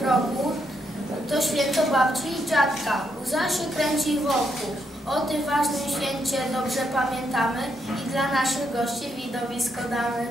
w roku to święto babci i dziadka. Łza się kręci wokół. O tym ważnym święcie dobrze pamiętamy i dla naszych gości widowisko damy.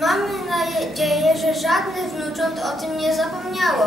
Mamy nadzieję, że żadne wnucząt o tym nie zapomniało.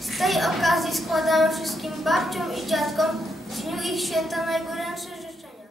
Z tej okazji składamy wszystkim babciom i dziadkom w dniu ich święta najgorętsze życzenia.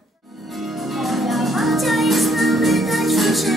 Moja babcia jest na wydać, ćwiczy,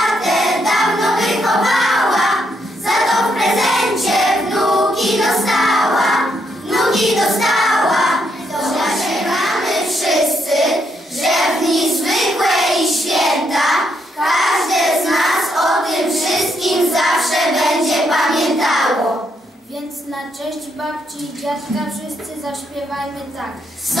dziadka wszyscy zaśpiewajmy tak. Sto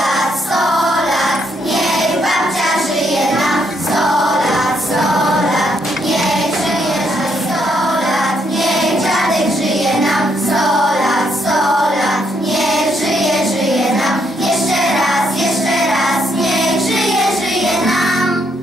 lat, sto lat, niech babcia żyje nam. Sto lat, sto lat, niech żyje nam. Sto lat, niech dziadek żyje nam. Sto lat, sto lat, niech żyje, żyje nam. Jeszcze raz, jeszcze raz, niech żyje, żyje nam.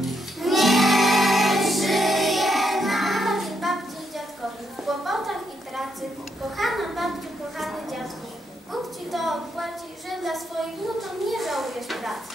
Niech żyje nam. babci i dziadkowi w kłopotach i pracy. Kochana babciu, Bóg ci to odpłaci, że dla swoich wnuków nie żałujesz pracy.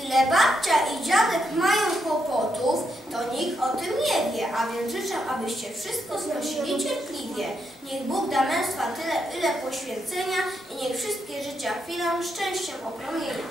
Ile babcia i dziadek mają kłopotów, to nikt o tym nie wie, a więc życzę, abyście wszystko znosili cierpliwie. Niech Bóg da męstwa tyle, ile poświęcenia i niech wszystkie życia chwilę szczęściem opromienia.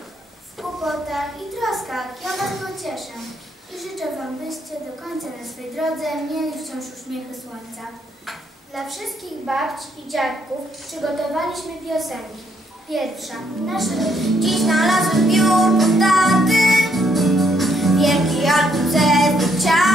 W kłopotach i troskach ja was pocieszę i życzę wam, byście do końca na swej drodze mieli wciąż uśmiechy słońca. Dla wszystkich babci i dziadków przygotowaliśmy piosenki. Pierwsza. Nasze Dziś znalazłem biurko taty, wielki album ze zdjęciami,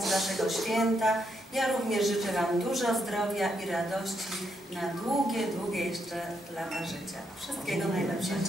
tego święta. Ja również życzę Wam dużo zdrowia i radości na długie, długie jeszcze lata życia. Wszystkiego najlepszego.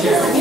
Tak.